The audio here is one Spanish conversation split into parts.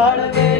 பாடவே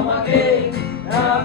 Amate a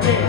করে